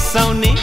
रिसाउने।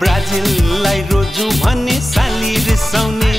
ब्राजिललाई रोजु भन्ने साली रिसाउने।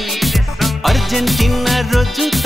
अर्जेन्टिना रोजु त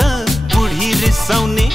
बुढी रिसाउने।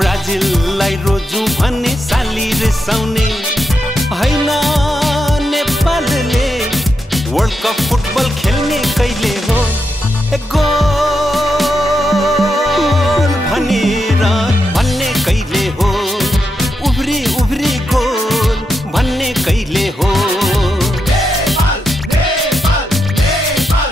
ब्राजिललाई रोजु भन्ने साली रिसाउने।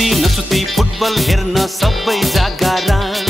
नसुती नसुती फुटबल हेर्न सबै जागाराम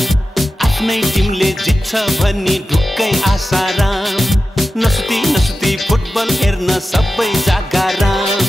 आफ्नै टिमले जित्छ भनी ढुक्कै आसाराम नसुती नसुती फुटबल हेर्न सबै जागाराम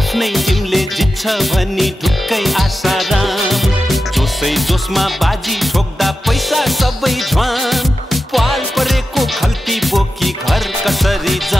आफ्नै टिमले जित्छ भनी ढुक्कै आसाराम जोसै जोसमा बाजी ठोक्दा पैसा सबै झ्वाम पाल परेको खल्ती बोकी घर कसरी जाम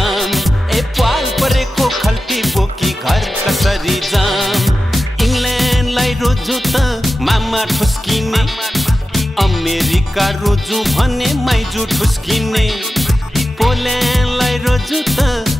रोजु त मामा ठुस्किने। अमेरिका रोजु भने माइजु ठुस्किने। पोल्यान्डलाई रोजु त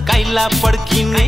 काइला पड्किने।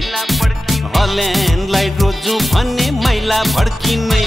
हल्यान्डलाई रोजु भने मैला भड्किने।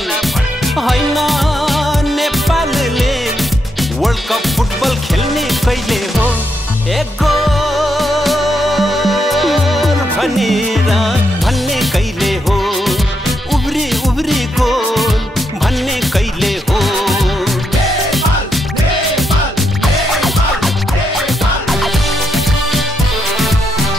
होइन नेपालले वर्ल्ड कप फुटबल खेल्ने कहिले हो? ए गोल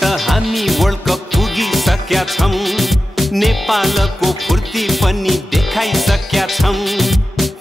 त हामी वर्ल्ड कप पुगिसकेका छौँ। नेपालको फुर्ती पनि देखाइसकेका छौँ।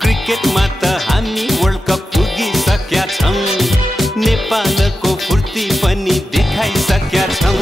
क्रिकेटमा त हामी वर्ल्ड कप पुगिसकेका छौँ। नेपालको फुर्ती पनि देखाइसकेका छौँ।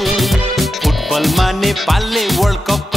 फुटबलमा नेपालले वर्ल्ड कप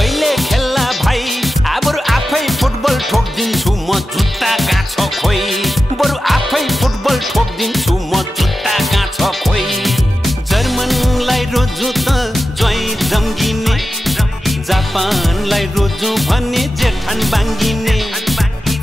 जापानलाई रोजु भने जेठान बाङ्गिने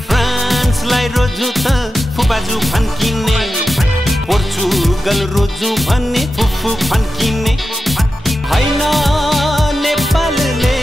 फ्रान्सलाई रोजु त फुबाजु फन्किने। पोर्चुगल रोजु भने फुफु फन्किने। होइन नेपालले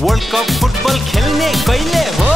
वर्ल्ड कप फुटबल खेल्ने कहिले हो?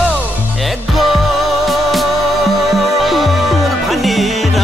भनेर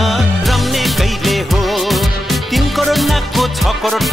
रम्ने कहिले हो? तिन करोड नाकको छ करोड